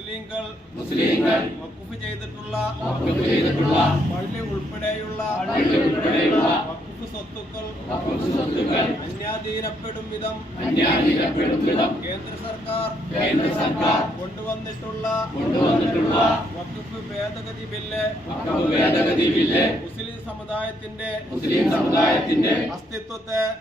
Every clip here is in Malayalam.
മുസ്ലിങ്ങൾ മുസ്ലിങ്ങൾ വഖഫ് ചെയ്തിട്ടുള്ള വഖഫ് ചെയ്തിട്ടുള്ള പള്ളി ഉൾപ്പെടെയുള്ള പള്ളി ഉൾപ്പെടെയുള്ള വഖഫ് സ്വത്തുക്കൾ വഖഫ് സ്വത്തുക്കൾ അന്യാധീനപ്പെടും വിധം അന്യാധീനപ്പെടും വിധം കേന്ദ്ര സർക്കാർ കേന്ദ്ര സർക്കാർ കൊണ്ടുവന്നിട്ടുള്ള കൊണ്ടുവന്നിട്ടുള്ള വഖഫ് ഭേദഗതി ബില്ല് വഖഫ് ഭേദഗതി ബില്ല് മുസ്ലിം സമുദായത്തിന്റെ മുസ്ലിം സമുദായത്തിന്റെ അസ്തിത്വത്തെ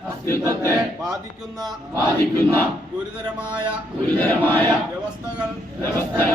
അസ്തിത്വത്തെ ബാധിക്കുന്ന ബാധിക്കുന്ന ഗുരുതരമായ ഗുരുതരമായ വ്യവസ്ഥകൾ വ്യവസ്ഥകൾ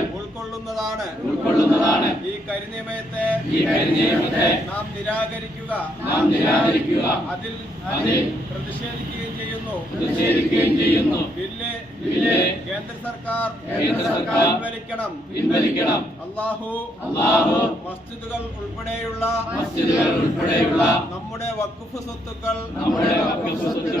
ഉൾക്കൊള്ളുന്നതാണ്. ഉൾക്കൊള്ളുന്നതാണ്. ഈ കരിനിയമത്തെ ഈ കരിനിയമത്തെ നാം നിരാകരിക്കുക. നാം നിരാകരിക്കുക. അതിൽ അതിൽ പ്രതിഷേധിക്കുകയും ചെയ്യുന്നു. പ്രതിഷേധിക്കുകയും ചെയ്യുന്നു. ബില്ല് ബില്ല് കേന്ദ്ര സർക്കാർ കേന്ദ്ര സർക്കാർ പിൻവലിക്കണം. പിൻവലിക്കണം. അള്ളാഹു അള്ളാഹു മസ്ജിദുകൾ ഉൾപ്പെടെയുള്ള മസ്ജിദുകൾ ഉൾപ്പെടെയുള്ള നമ്മുടെ വഖഫ് സ്വത്തുക്കൾ നമ്മുടെ വഖഫ് സ്വത്തുക്കൾ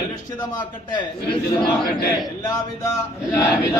സുരക്ഷിതമാക്കട്ടെ. സുരക്ഷിതമാക്കട്ടെ. എല്ലാവിധ എല്ലാവിധ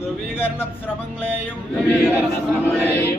ധ്രുവീകരണ ശ്രമങ്ങളെയും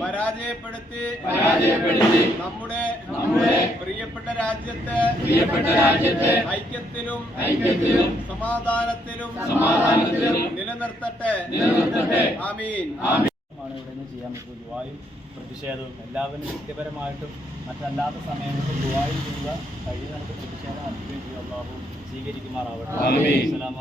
പരാജയപ്പെടുത്തി പരാജയപ്പെടുത്തി നമ്മുടെ നമ്മുടെ പ്രിയപ്പെട്ട രാജ്യത്തെ പ്രിയപ്പെട്ട രാജ്യത്തെ ഐക്യത്തിലും ഐക്യത്തിലും സമാധാനത്തിലും സമാധാനത്തിലും നിലനിർത്തട്ടെ. നിലനിർത്തട്ടെ. ആമീൻ. ആമീൻ. ആണ് ഇവിടെ നിന്ന് ചെയ്യാൻ പറ്റും ദുബായും പ്രതിഷേധവും. എല്ലാവരും വ്യക്തിപരമായിട്ടും മറ്റല്ലാത്ത സമയങ്ങളിൽ ദുബായും ചെയ്യുക. കഴിയുന്ന പ്രതിഷേധം നടത്തുകയും ചെയ്യുക അള്ളാഹു സ്വീകരിക്കുമാറാവട്ടെ. അസ്സാം വലൈക്കും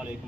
അലൈക്കും